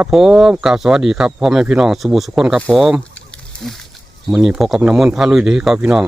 ครับผมกล่าวสวัสดีครับพ่อแม่พี่น้องสุบุสุขคนครับผมมันนี้พบกับน้ำมนต์พาลุยเดีที่เก่าพี่น้อง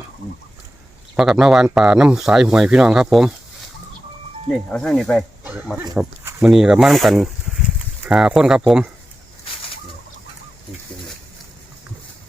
พบกับน้าวานป่าน้ำสายห่วยพี่น้องครับ ผมนี่เอาทางนี้ไปครับมันนี้กับมาทำกันหาคนครับผม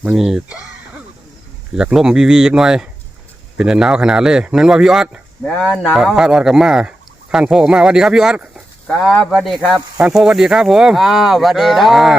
มันนี้อยากล่มวีวียักหน่อย เป็นหนาวขนาดเลยนั่นว่าพี่ออดแม่นหนาวพาดออดกับมาผ่านโพมาสวัสดีครับพี่ออด ครับสวัสดีครับผ่านโพสวัสดีครับผม อ้าวสวัสดีนะอ่า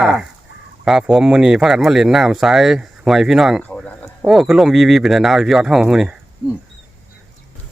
ครับผมมือนี้พากันมาเล่นน้ำสายห่วยพี่น้อง เขาละโอ้คือลมวีวีเป็นหนาวพี่ออดเท่าหูนี่อืม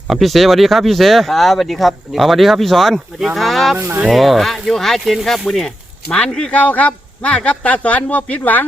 อะพี่เสสวัสดีครับพี่เสครับสวัสดีครับอะสวัสดีครับพี่สอน สวัสดีครับมามามามื้อโอ้นี้หาอยู่หาจินครับมื้อนี้หมานคือเก่าครับ มากับตาสอนบ่ผิดหวัง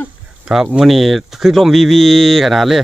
ครับมือนี้คือลมวีวีขนาดเลย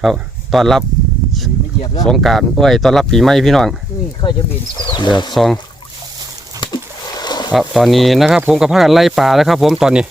ครับตอนรับไม่เหยียบแล้วสงกรารโอ้ยตอนรับปีใหม่พี่น้องนี่ค่อยจะบินเดือดซอง ครับตอนนี้นะครับ ผมกับพากันไล่ปลาแล้วครับ ผมตอนนี้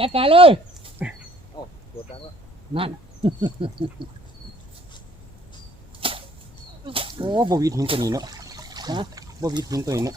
จัดการเลยนั่น โอ้บวิดหินตัวนี้เนาะฮะบวิดหินตัวนี้เนาะ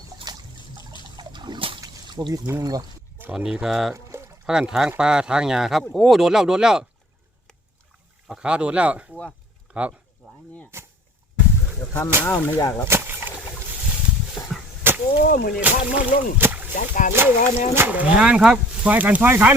บวิดหินวะตอนนี้ก็ พากันทางปลาทางหญ้าครับ โอ้โดดแล้วโดดแล้วปลาขาวโดดแล้ว กลัวครับ หลายเนี่ยเดี๋ยวคำเอาไม่ยากหรอกโอ้มื้อนี้พันมดลงจัดการเลยว่าแนวนั้นเด้องานครับซอยกันซอยกัน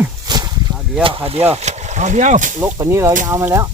เอาเดียวเอาเดียวเอาเดียวลกกว่านี้เรายังเอามาแล้ว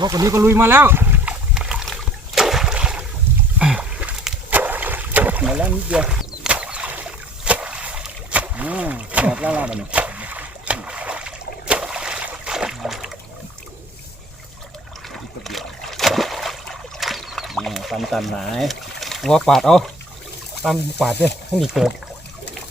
รถคนนี้ก็ลุยมาแล้วมาแล้วนิดเดียว อืมหมดแล้วล่ะบัดนี้นี่ตันตันหลายว่าปาดเอาตามปาดเลยให้หนีเกิด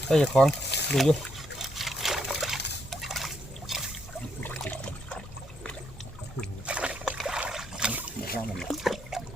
ได้จากของดูอยู่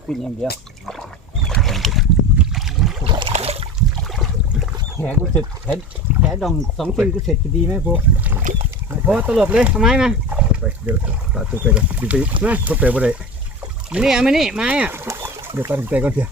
ขึ้นอย่างเดียว แผ ลกูเสร็จแผลแผลดองสองเส้นกูเสร็จจะดีไหมพวกพอตลบเลยทำไมมาไปเดี๋ยวตัดตัวไปก่อนดิไปก็ไปบ่ได้มานี่เอามานี่ไม้อะเดี๋ยวตัดตัวก่อนเถอะ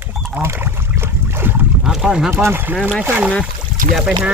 หาก้อนหาก้อนมาไม้สั้นมาอย่าไปหา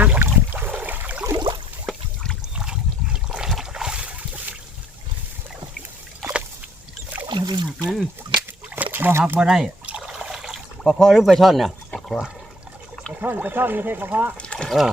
อย่าไปหักมันบ่หักบ่ได้ปลาคอหรือปลาช่อนน่ะ กระท่อนกระท่อนไม่ใช่กระเพาะเออ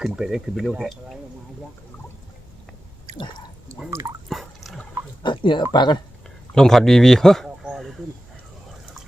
ขึ้นไปได้ขึ้นไปเร็วแท้เนี่ยปลากันลมผัดวีวีเฮ้ย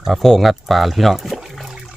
ปลาโฟงัดปลาพี่น้อง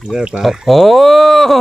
เนี่ยปลาโอ้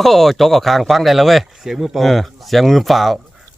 โหจกออกคางฟังได้แล้วเว้ยเสียงมือเปล่าเออเสียงมือเปล่า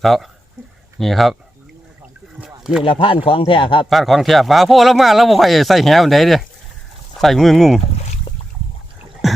ครับ นี่ครับ นี่ละพันของแท้ครับบ้านของเทียปลาโฟแล้วมาแล้วบ่ค่อยใส่แหวไหนเด้ใส่มืองุ่ง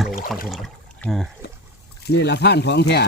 โอ้ฟังเห็นปะนี่ละพันของแท้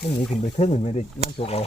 มันหนีขึ้นไปเท่งอื่นไม่ได้น้ำตกเอา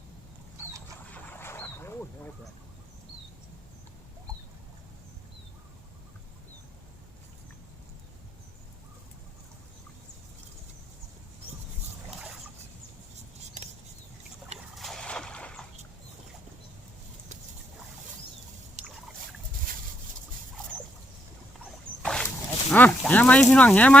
อะแหไหมพี่น้องแหไหม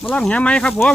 มาล่องแหไหมครับผม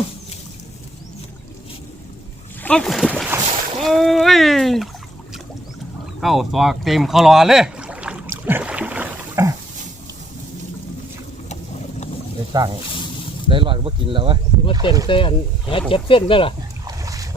อ๊บโอ้ยเข้าสวากเต็มคอรอเลยได้สั่งได้ลอยก็มากินแล้ววะมาเส้นเส้นแผลเจ็บเส้นได้หรอ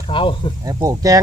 ขาวไอ้โป่แกง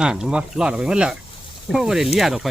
อ่าเห็นปะรอดออกไปหมดแล้วไม่ได้เลียดออกไป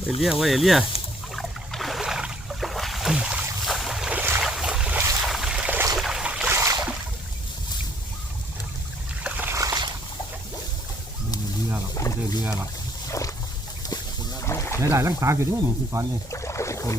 ไปเลียไว้เลียเลียหรอกไม่ได้เลียหรอกหลายๆลังสามสิบนี่คือก่อนนี่คน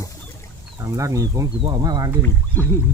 ตามรักนี่ผมสิบ่เอามาวางดิน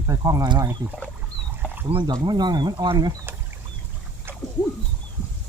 ใส่ข้องหน่อยๆสิมันหยอกมันยองให้มันอ่อนไง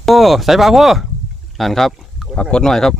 โอ้ใส่ปลาพ่อนั่นครับปรากฏหน่อยครับ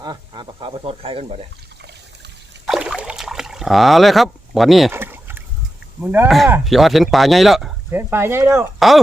อะหาปลาขาวมาทอดไข่กันบ่ได้เอ่าเลยครับวันนี้มึงเด้อพี่ออดเห็นปลาใหญ่แล้วเห็นปลาใหญ่แล้วเอา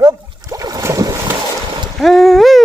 อึ๊บเฮ้ย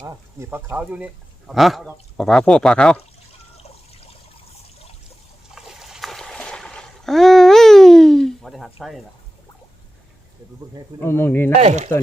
อะนี่ปลาขาวอยู่นี่เอาอะปลาขาวดอกปลาปลาพ่อปลาเขาวเฮ้ยมาได้หัดไส้น่ะเดี๋ยวไปเบิ่งให้พื้นเอามองนี่นะต้น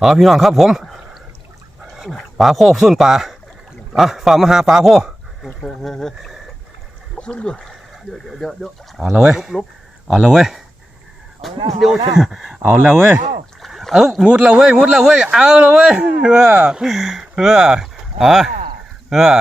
อ๋อพี่น้องครับผมปลาโพสุ่นปลาอะฝ่ากมาหาปลาโพซุ่มดูเดี๋ยวเดี๋ยวเดี๋ยวเอาเลยเว้ยลุบลุบเอาเลยเว้ยเดี๋ยวเอาแล้วเว้ย เอ้า มุดแล้วเว้ยมุดแล้วเว้ยเอาแล้วเว้ยเออเอออะเออ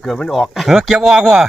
เกือบมันออกเออเก็บออกว่ะ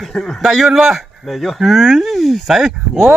ได้ยืนวะเลยอยู่เฮ้ยใส่โอ้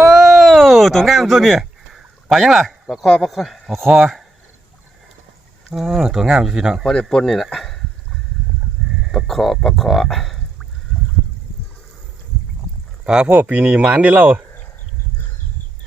ตัวงามตัวนี้ปลายังล่ะปลาคอปลาคอปลาคอเออตัวงามอยู่พี่น้องพอได้ปนนี่แหละปลาคอปลาคอปลาพ่อปีนี้หมานได้เล่า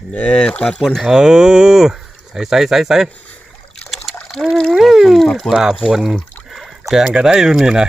เน่ปลาปนเออใส่ใส่ใส่ใส่ปลาปนปลาปนแกงก็ได้รุ่นนี้นะ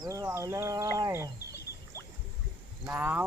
เออเอาเลยหนาว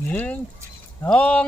หนึ่งสอง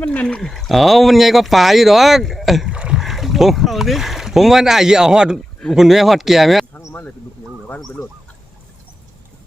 มันนั่นเอามันไงก็ปลาอยู่ดอกผมเอาดิผมว่าได้ยี่เอาฮอด คุณแม่ฮอดแก่ไหมทั้งมันเลยเป็นลูกเหนียวเหนือบ้านเป็นลูก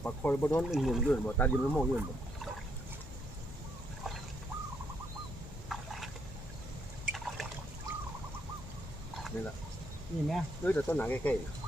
ปลาคอยบนนั้นเป็นเหนียวยื่นบ่ตาดินมันมองยื่นบ่นี่แหละนี่แม่เอ้ยแต่ต้นหนังใกล้ๆ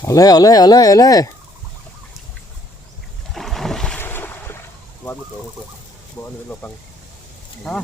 เอาเลยเอาเลยเอาเลยเอาเลยวัดไม่เกิดหัวบ่อันนี้เราฟังฮะ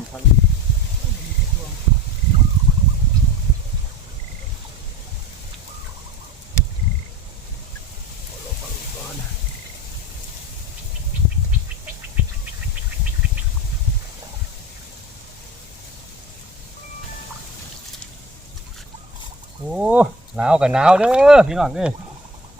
หนาวกับหนาวเด้อพี่น้องเด้อ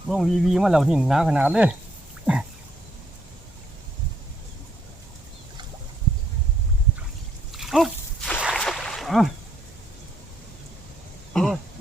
ลงวีวีมาแล้วหินหนาวขนาดเลย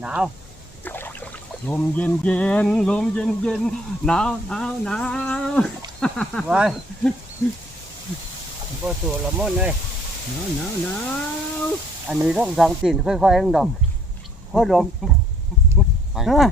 หนาวลมเย็นเย็นลมเย็นเย็นหนาวหนาวหนาวไว้บ่ตัวละมุนเลยหนาวหนาวหนาวอันนี้ต้องสองตีนค่อยๆเองดอกโคตรดม ฮะ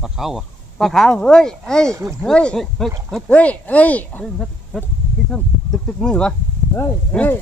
ปลาเขาอะปลาขาวเฮ้ยเอ้ยเฮ้ยเฮ้ยเฮ้ยเฮ้ยเฮ้ยเฮ้ยเฮ้ยเฮ้ยพี่ท่านตึกตึกมือวะเฮ้ยเฮ้ย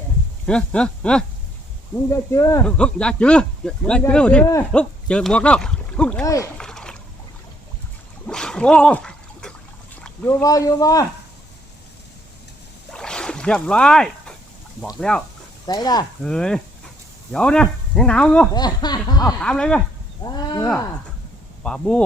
เฮ้ยเฮ้ยเฮ้ยมึงจะเจอเฮ้ยอย่าเจออย่าเจอดิเฮ้ยเจอบอกแล้วเฮ้ยโอ้อยู่บ่อยู่บ่เรียบร้อยบอกแล้วใส่ละเฮ้ยเดี๋ยวเนี่ยยังหนาวอยู่เอาถามเลยไหมอ่า ปลาบู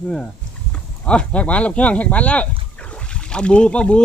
เออเอาแหกบ้านแล้วพี่น้องแหกบ้านแล้วปลาบูปลาบู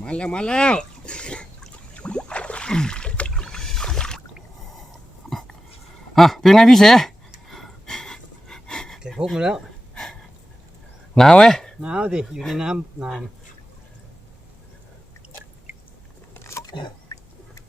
มาแล้วมาแล้วอะเป็นไงพี่เสเสร็จพุกมาแล้วหนาวไหมหนาวสิอยู่ในน้ำนาน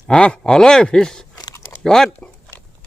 เอาเอาเลยพี่ยอด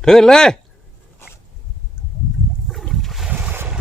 ถือเลย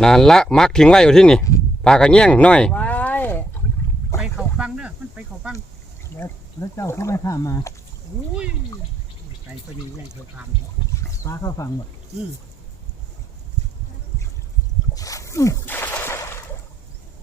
นานละมักทิ้งไว้อยู่ที่นี่ปลากระเงี้ยงหน่อย ไว้ไปเขาฟังเด้อมันไปเขาฟังแล้วเจ้าเขาไม่ข้ามมาอุ้ยไก่ตัวนี้ยังเคยข้ามปลาเข้าฟังหมดอืม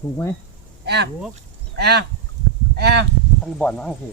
ถูกไหมแอะแอะแอะขั้นบ่อนมั้งสิ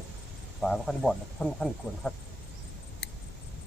ฝาก็ขั้นบ่อนขั้นขั้นกวนครับ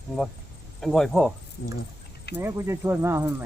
มันบ่ มันบ่อยพ่อแม่กูจะชวนมาทำไม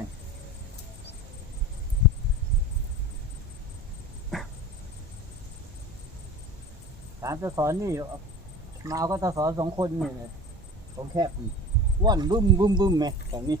สามจะสอนนี่มาเอาก็จะสอนสองคนนี่เลยสองแคบนี่ว่อนบึ้มบึ้มบึ้มไหมตรงนี้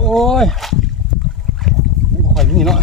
อ้ยมันบ่ค่อยมีเนาะ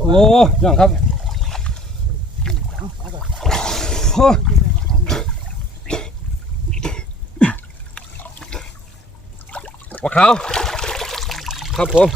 โอ้ยยังครับโอ้ ยปลาขาวครับผม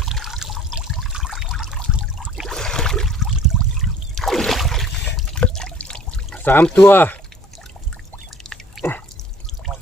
สามตัว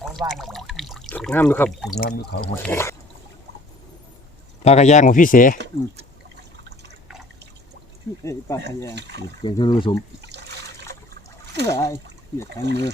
ของบ้านน่ะบอกงามดูครับงามมีเขาหัวปลากระย่างของพี่เสเอ้ยปลาขยงเก่งที่รู้สมเอ้ยเหยียดทั้งมือ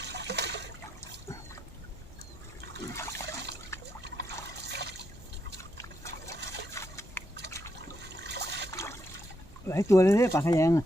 หลายตัวเลยเนี่ยปลาขยงอะ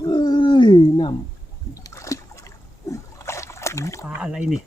เอ้ยน้อันนี้ปลาอะไรนี่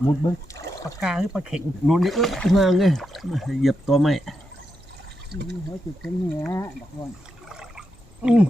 ำมุดเบิ้งปลากาหรือปลาเข็งนู่นนี่เอ้ยงางเลยมาเหยียบตัวไม่หัวจุดเป็นเนี้ยบอกว่าอื้อ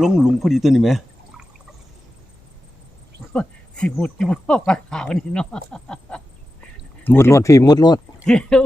ลงหลุมพอดีตัวนี้ไหมสิบุดอยู่พวกปลาขาวนี่เนาะมุดรถพี่มุดรถเดี๋ยว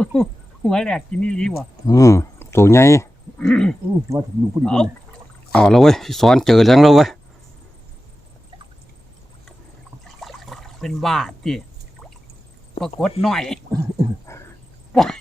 หัวแหลกกินนี่รีวะอืมตัวใหญ่อื้อ ว่าถึงหลุมพอดีตัวนี้เอาแล้วเว้ยพี่สอนเจอแล้วแล้วเว้ยเป็นบาทจีปรากฏหน่อยปล่อย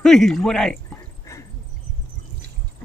เฮ้ยบ่ได้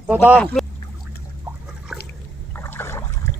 ตัวต้อง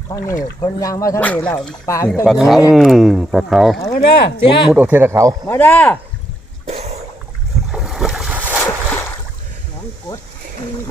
ทางนี้คนยางมาทางนี้แล้วปลามันต้องอืมปลาขาวเอามาเด้อเสียมุดออกเทระเขามาเด้อ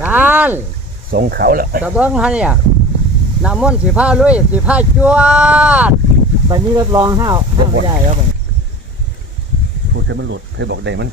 นั่นสองเขาแล้วตะเบิ้งฮะเนี่ยน้ำมนต์สีผ้าลุยสีผ้าจวดวันนี้รับรองห้าวห้าวไม่ได้แล้วบัดนี้พูดให้มันหลุดเคยบอกได้มัน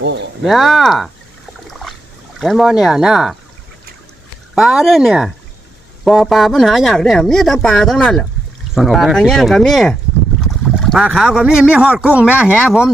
โอ้เนี่ยเห็นบ่เนี่ยนะปลาเด้อเนี่ยปอปลาปัญหายากเนี่ยมีแต่ปลาทั้งนั้นแหละตอนออกปลาแม่กระพี่แยงชมก็มีปลาขาวก็มีมีฮอดกุ้งแม่แหผม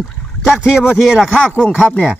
จักทีบ่ทีละค่ากุ้งครับเนี่ย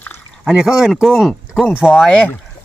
อันนี้เขาเอิ้นกุ้ง กุ้งฝอย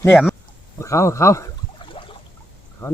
เนี่ยปลาขาวปลาขาวขาว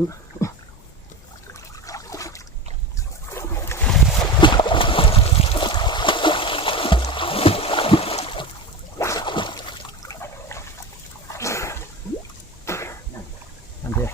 อันเดียว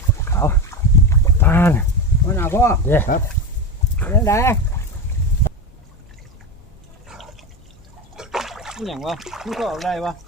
ปลาน่ะมันหนาพ่อเด้ครับเรื่องใดอย่างวะมันก็เอาได้วะโ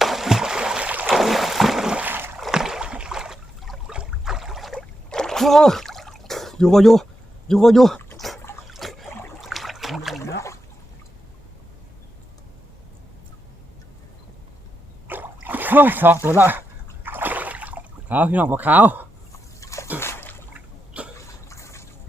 อ้อยู่บ่อยู่อยู่บ่อยู่โอ้ยสองตัวละขาวพี่น้องปลาขาว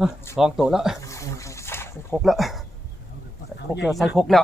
อะสองตัวแล้วพกแล้วพกแล้วใส่พกแล้ว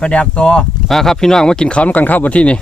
ปลาแดกตัวมาครับพี่น้องมากินข้าวน้ำกันครับวันที่นี่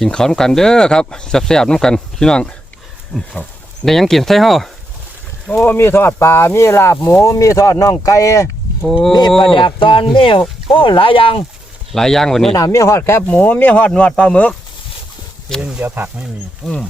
กินข้าวน้ำกันเด้อครับแซ่บๆน้ำกันพี่น้องได้หยังกินใส่ห่อโอ้มีทอดปลา มีลาบหมู มีทอดน่องไก่โอ้มีปลาแดกตอนมีโอ้หลายอย่าง หลายอย่างวันมีนี้หนามีฮอดแคบหมู มีฮอดหนวดปลาหมึกกินเดี๋ยวผักไม่มีอืม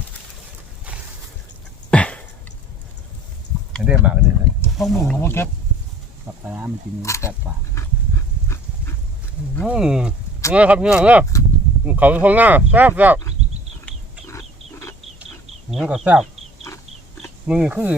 ไม่ได้หมากเลยนะต้องหมูของมันครับกับปลาร้ามันกินแซ่บกว่าอืมนี่ครับพี่น้องเด้อ เขาทงหน้าแซ่บแซ่บนี่ก็แซ่บมือคือ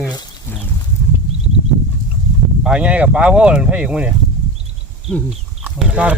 ปลาใหญ่กับปลาโพ่เลยพี่อีกมื้อนี่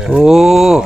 โอ้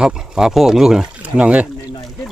ครับปลาโพ่มึงลูกนะพี่น้องเอ้ยหน่อยๆที่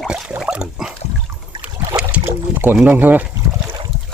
กลนต้องเท่านั้น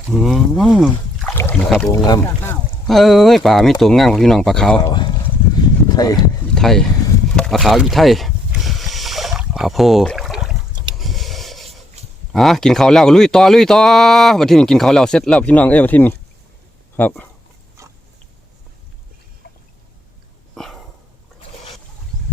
อืมนะครับครับข้าวเอ้ยปลามีตัวง่างกว่าพี่น้องปลาขาวใช่อีไทยปลาขาวอีไทยปลาโพ อะกินข้าวแล้วก็ลุยต่อลุยต่อวันที่นี้กินข้าวแล้วเสร็จแล้วพี่น้องเอ้ยวันที่นี้ครับ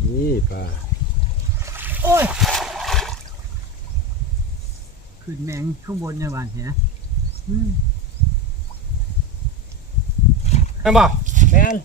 นี่ปลาขึ้นแมงข้างบนเนี่ยบ้านเห็นนะแม่บ่แมน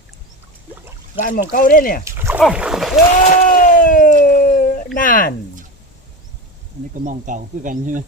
ร้านหมองเก้าได้เนี่ยเออนั่น อันนี้ก็มองเก่าคือกันใช่ไหม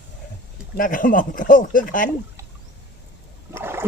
นักหมองเก้าคือกัน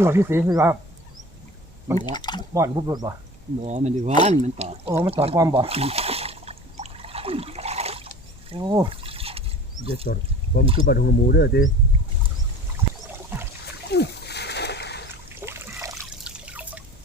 หลอดที่สีคือว่า มันละบ่อนบุบรถบ่บ่มันดีว่านมันตอบโอ้มันตอดความบ่โอ้เดี๋ยวก่อนผมคือบัตรหัวหมูเด้อติ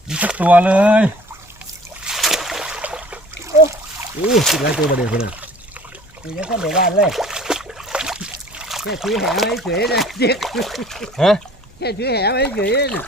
มีสักตัวเลยโอ้สิหลายตัวประเดี๋ยวคนน่ะยยังก็เดือดร้อนเลย แค่ถือแหไว้เฉยเลยเด็กฮะแค่ถือแหไว้เฉยน่ะ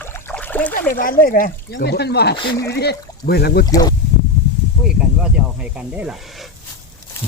ยังก็เดือดร้อนเลยแหมยังไม่ทันว่าจริงอยู่ดิบ่เห็นหลังก๋วยเตี๋ยวคุยกันว่าจะเอาให้กันได้ล่ะ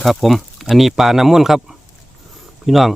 ครับผม อันนี้ปลาน้ำมันต์ครับ พี่น้อง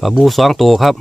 ปลาบูสองตัวครับ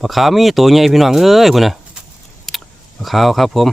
ปลาขาวมีตัวใหญ่พี่น้องเอ้ยคุณน่ะปลาขาวครับผม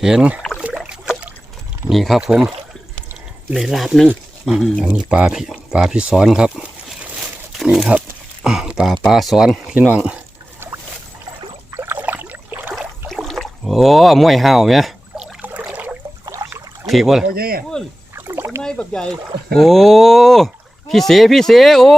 เห็น นี่ครับผมเลยลาบนึง อันนี้ปลาพี่ปลาพี่สอนครับ นี่ครับปลาปลาสอนพี่น้องโอ้มวยห่าวเนี่ยถีบวะล่ะโอเคต้นไม้บักใหญ่โอ้พี่เสพี่เสโอ้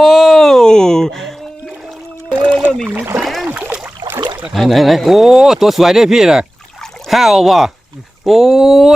เออแล้วมีมีตังไหนไหนไหนโอ้ตัวสวยเด้พี่น่ะห้าววะโอ้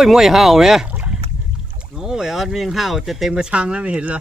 ยมวยห่าวเนี่ย โอ้ยออดมันยังห้าวจะเต็มกระชังแล้วไม่เห็นเหรอ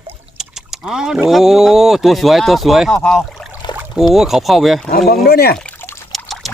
อ๋อดูโอ้ครับดูครับตัวสวยตัวสวย เผาเผาโอ้เขาเผาเว้ยเอาเบังด้วยเนี่ย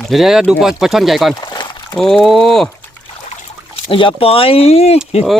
เดี๋ยวเดี๋ยวดูปลาปลาช่อนใหญ่ก่อน โอ้อย่าปล่อยโอ้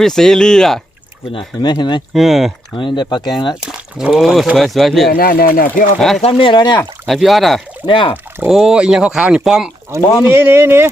พี่เสรีอะคุณน่ะเห็นไหมเห็นไหมเอออันนี้ได้ปลาแกงแล้วโอ้สวยสวยพี่ เนี่ยเนี่ยเนี่ยเนี่ยพี่เอาไปฮะ ซ้ำนี่แล้วเนี่ยไหนพี่ออดอะเนี่ยโอ้อีหยังขาวๆนี่ป้อม เอานี่นี่นี่นี่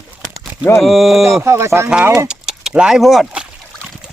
ย้อนเออ เข้ากระชังปลาขาวหลายโพด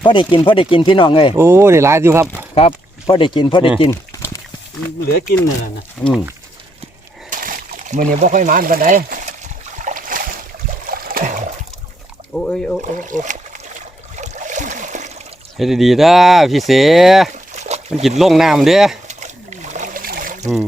พอได้กินพอได้กินพี่น้องเลยโอ้ได้หลายอยู่ครับครับพอได้กินพอได้กิน เหลือกินน่ะนะอืมมื้อนี้บ่ค่อยหมานปานใดโอ้ยโอ้โอ้โอ้เฮ็ดดีๆนะพี่เสมันกินลงน้ำเด้อืม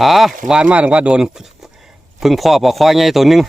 อะวานมาถึงว่าโดนพึ่งพ่อปอกคอยไงตัวหนึง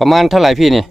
ประมาณเท่าไหร่พี่นี่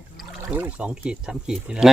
โอ้ยสองขีดสามขีดนี่แหละไหน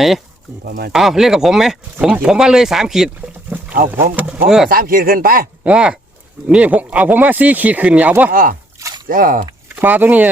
ประมาณ เอาเล่นกับผมไหมผมผมว่าเลยสามขีด เอาผมผมเออ สามขีดขึ้นไปอ่านี่ผมเอาผมว่าสี่ขีดขึ้นเนี่ยเอาปะอ่าเออปลาตัวนี้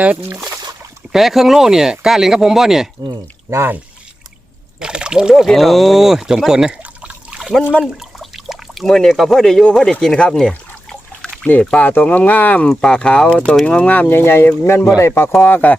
แปะเครื่องโล่เนี่ยกล้าเล่นกับผมบ่เนี่ยอืมนั่นมึงดูพี่น้องโอ้ยจมกลนะมันมันมื้อนี้ก็พอได้อยู่พอได้กินครับนี่นี่ปลาตัวงามๆปลาขาวตัวงามๆใหญ่ๆแม่นบ่ได้ปลาคอก็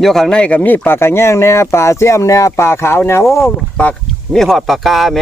อยู่ข้างในก็มีปลากระแยงแหน่ปลาเสียมแหน่ปลาขาวแหน่โอ้ปลามีหอดปลากาแหม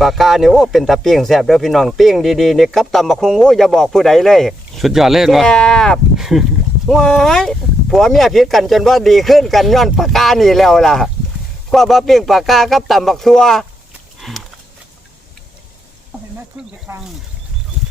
ปลากานี่โอ้เป็นตะปิ้งแซ่บเด้อพี่น้องปิ้งดีๆนี่กับตำบักฮุงโอ้อย่าบอกผู้ใดเลยสุดยอดเล่นแซวะบว้ายผัวเมียผิดกันจนว่าดีขึ้นกันย้อนปากกานี่แล้วล่ะก็บ่ปิ้งปากกากับตำบักทัวเห็นไหมครึ่งกระชัง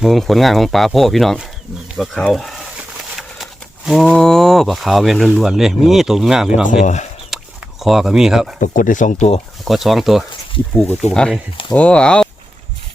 มึงผลงานของป๋าโพพี่น้องบักขาว โอ้ปลาขาวเป็นล้วนๆเลยมีตัวงามพี่น้องเลยคอก็มีครับปรากฏได้สองตัวกดสองตัวอีปูกับตัวบักฮะนี้โอ้เอา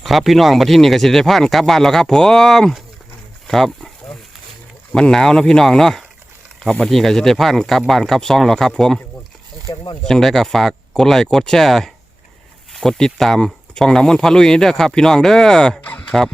ครับพี่น้องมาที่นี่ก็สิได้พานกลับบ้านแล้วครับ ผมครับ มันหนาวเนาะพี่น้องเนาะครับมาที่นี่ก็สิได้พานกลับบ้านกลับซองแล้วครับ ผมจังได้ก็ฝากกดไลค์กดแชร์กดติดตามช่องน้ำมันต์พาลุยนี่เด้อครับ พี่น้องเด้อครับ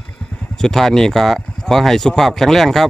สุดท้ายนี่ก็ขอให้สุขภาพแข็งแรงครับ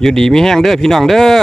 อยู่ดีมีแห้งเด้อพี่น้องเด้อ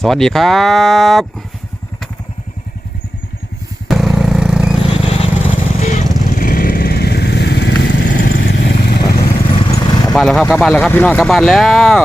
สวัสดีครับกลับบ้านแล้วครับกลับบ้านแล้วครับพี่น้องกลับบ้านแล้ว